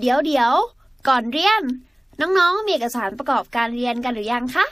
เดี๋ยวเดี๋ยวก่อนเรียน น้องๆ มีเอกสารประกอบการเรียนกันหรือยังคะ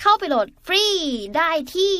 เข้าไปโหลดฟรีได้ที่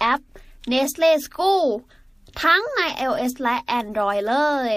แอป Nestle School ทั้งใน iOS และ Android เลย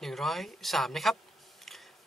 103 นะครับ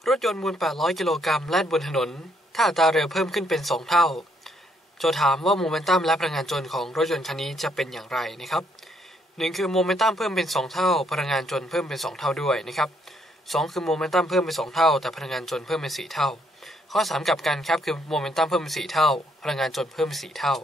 รถยนต์มวล 800 กิโลกรัมแล่นบนถนน ถ้าอัตราเร็วเพิ่มขึ้นเป็น 2 เท่า โจถามว่าโมเมนตัมและพลังงานจนของรถยนต์คันนี้จะเป็นอย่างไรนะครับ หนึ่งคือโมเมนตัมเพิ่มเป็น 2 เท่า พลังงานจลน์เพิ่มเป็น 2 เท่าด้วยนะครับสองคือโมเมนตัมเพิ่มเป็น 2 เท่า แต่พลังงานจลน์เพิ่มเป็น 4 เท่า ข้อ 3 กลับกันครับคือโมเมนตัมเพิ่มเป็น 4 เท่า พลังงานจลน์เพิ่มเป็น 4 เท่า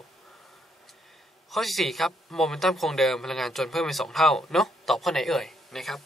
ข้อที่สี่ครับโมเมนตัมคงเดิมพลังงานจลน์เพิ่มเป็น 2 เท่าเนาะตอบข้อไหนเอ่ยนะครับ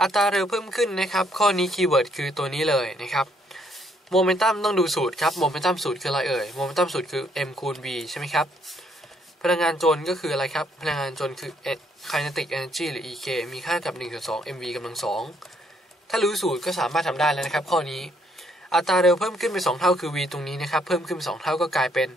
อัตราเร็วเพิ่มขึ้นนะครับ ข้อนี้ keyword คือตัวนี้เลยนะครับ โมเมนตัมต้องดูสูตรครับโมเมนตัมสูตรคืออะไรเอ่ยโมเมนตัมสูตรคือ m คูณ v ใช่ไหมครับ พลังงานจนก็คืออะไรครับ พลังงานจนคือ kinetic energy หรือ EK มีค่ากับ1ส่วน2 mv กำลังสองถ้ารู้สูตรก็สามารถทำได้แล้วนะครับ ข้อนี้ อัตราเร็วเพิ่มขึ้นเป็น 2 เท่าคือ v ตรงนี้นะครับ เพิ่มขึ้นเป็น2เท่าก็กลายเป็น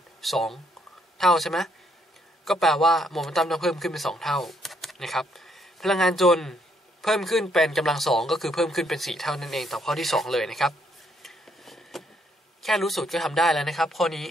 2 เท่าใช่ไหมก็แปลว่าโมเมนตัมต้องเพิ่มขึ้นเป็น 2 เท่านะครับ พลังงานจนเพิ่มขึ้นเป็นกำลังสองก็คือเพิ่มขึ้นเป็น 4 เท่านั่นเองต่อข้อที่ 2 เลยนะครับ ค่รู้สูตรก็ทำได้แล้วนะครับ ข้อนี้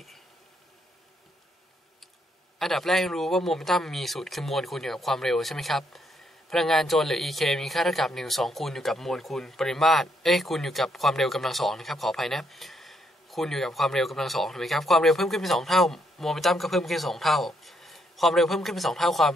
อันดับแรกรู้ว่าโมเมนตัมมีสูตรคือมวลคูณอยู่กับความเร็วใช่ไหมครับ พลังงานจนหรือ EK มีค่าเท่ากับ1 2คูณอยู่กับมวลคูณปริมาตร เอ้ยคูณอยู่กับความเร็วกำลังสองนะครับ ขออภัยนะ คูณอยู่กับความเร็วกำลังสองถูกไหมครับ ความเร็วเพิ่มขึ้นเป็นสองเท่า โมเมนตัมก็เพิ่มขึ้นสองเท่า ความเร็วเพิ่มขึ้นเป็นสองเท่า ความ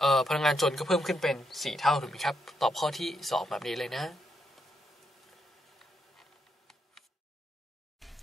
เอ่อพลังงานจนก็เพิ่มขึ้นเป็นสี่เท่าถูกไหมครับ ตอบข้อที่สองแบบนี้เลยนะ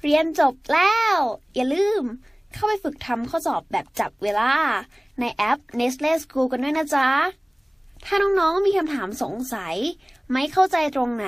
เรียนจบแล้ว อย่าลืม เข้าไปฝึกทำข้อสอบแบบจับเวลา ในแอป Nestle School กันด้วยนะจ๊ะ ถ้าน้องๆมีคำถามสงสัย ไม่เข้าใจตรงไหน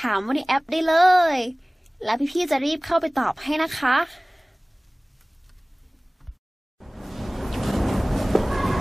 ถามว่าในแอปได้เลย แล้วพี่ๆจะรีบเข้าไปตอบให้นะคะ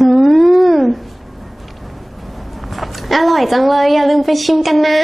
อืม อร่อยจังเลย อย่าลืมไปชิมกันนะ